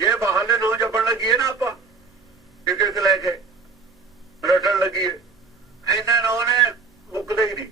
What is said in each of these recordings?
ਜੇ ਬਾਹਰਲੇ ਨੌ ਜਪਣ ਲੱਗੀਏ ਨਾ ਆਪਾਂ ਟਿਕਟ ਲੈ ਕੇ ਰਟਣ ਲੱਗੀਏ। ਇਹਨਾਂ ਨੌ ਨੇ ਮੁੱਕਦੇ ਹੀ ਨਹੀਂ।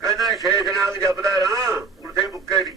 ਕਹਿੰਦਾ ਸ਼ੇਸ਼ਨਾਗ ਜਪਦਾ ਨਾ ਉਲਟੇ ਮੁੱਕੇ ਨਹੀਂ।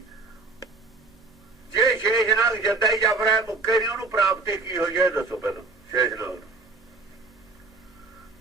ਜੇ ਸ਼ੇਸ਼ਨਾਗ ਜੱਦਾ ਹੀ ਜਪ ਰਿਹਾ, ਮੁੱਕੇ ਨਹੀਂ, ਉਹਨੂੰ ਪ੍ਰਾਪਤੀ ਕੀ ਹੋਈ ਹੈ? ਇਹ ਦੱਸੋ ਪਹਿਲਾਂ, ਸ਼ੇਸ਼ਨਾਗ ਨੂੰ।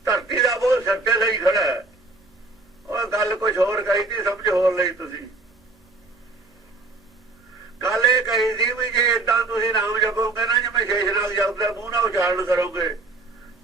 ਧਰਤੀ ਦਾ ਬੋਲ ਸੱਤੇ ਲਈ ਖੜਾ ਉਹ ਗੱਲ ਕੁਝ ਹੋਰ ਕਹੀ ਤੀ, ਸਮਝ ਹੋਰ ਲਈ ਤੁਸੀਂ ਗੱਲ ਇਹ ਕਹੀ ਸੀ ਵੀ ਜੇ ਇਦਾਂ ਤੁਸੀਂ ਨਾਮ ਜਪੋਗੇ ਨਾ, ਜਿਵੇਂ ਸ਼ੇਸ਼ਨਾਗ ਜਪਦਾ, ਮੂੰਹ ਨਾਲ ਉਚਾਰਨ ਕਰੋਗੇ,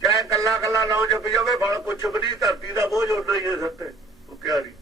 ਚਾਹੇ ਕੱਲਾ ਕੱਲਾ ਨਾਮ ਜਪੀ ਜਾਵੇ, ਫਲ ਕੁਛ ਵੀ ਨਹੀਂ, ਧਰਤੀ ਦਾ ਬੋਝ ਉਨਾ ਹੀ ਹੈ ਸਿਰ ਉਹ ਕਿਹਾ ਨਹੀਂ।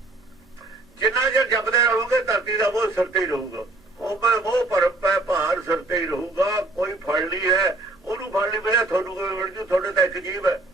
ਜਿੰਨਾ ਚਿਰ ਜਪਦੇ ਰਹੋਗੇ, ਧਰਤੀ ਦਾ ਬੋਝ ਸਿਰ ਤੇ ਹੀ ਰਹੂਗਾ। ਉਹ ਮੈਂ ਉਹ ਭਰਮ ਪੈ ਭਾਰ ਸਿਰ ਤੇ ਹੀ ਰਹੂਗਾ, ਕੋਈ ਫਲ ਨਹੀਂ ਹੈ। ਉਹਨੂੰ ਫਲ ਨਹੀਂ ਮਿਲਿਆ, ਤੁਹਾਨੂੰ ਕੋਈ ਮਿਲ ਜੂ? ਤੁਹਾਡੇ ਤਾਂ ਇੱਕ ਜੀਵ ਹੈ।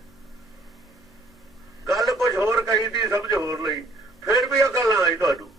ਗੱਲ ਕੁਝ ਹੋਰ ਕਹੀਦੀ ਸਮਝ ਹੋਰ ਲਈ। ਫਿਰ ਵੀ ਅਕਲ ਨਾ ਆਈ ਤੁਹਾਨੂੰ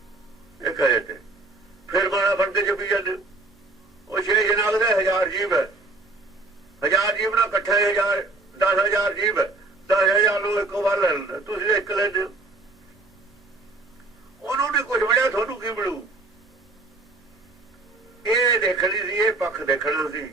ਇਹ ਕਹੇ ਤੇ। ਫਿਰ ਮਾੜਾ ਫੜ ਕੇ ਜਪੀ ਜਾਂਦੇ ਛੇ ਹਜ਼ਾਰ ਜੀਵ ਹੈ? ਹਜ਼ਾਰ ਜੀਵ ਨਾਲ ਇਕੱਠੇ ਹਜ਼ਾਰ 10000 ਜੀਵ ਹੈ। 10000 ਨੂੰ ਇੱਕੋ ਵਾਰ ਲੈ ਲੈਂਦਾ ਤੁਸੀਂ ਇੱਕ ਲੈ ਹੋ ਉਹਨੂੰ ਨੇ ਕੁਝ ਮਿਲਿਆ, ਤੁਹਾਨੂੰ ਕੀ ਮਿਲੂ? ਇਹ ਦੇਖਣੀ ਸੀ, ਇਹ ਪੱਖ ਦੇਖਣਾ ਸੀ।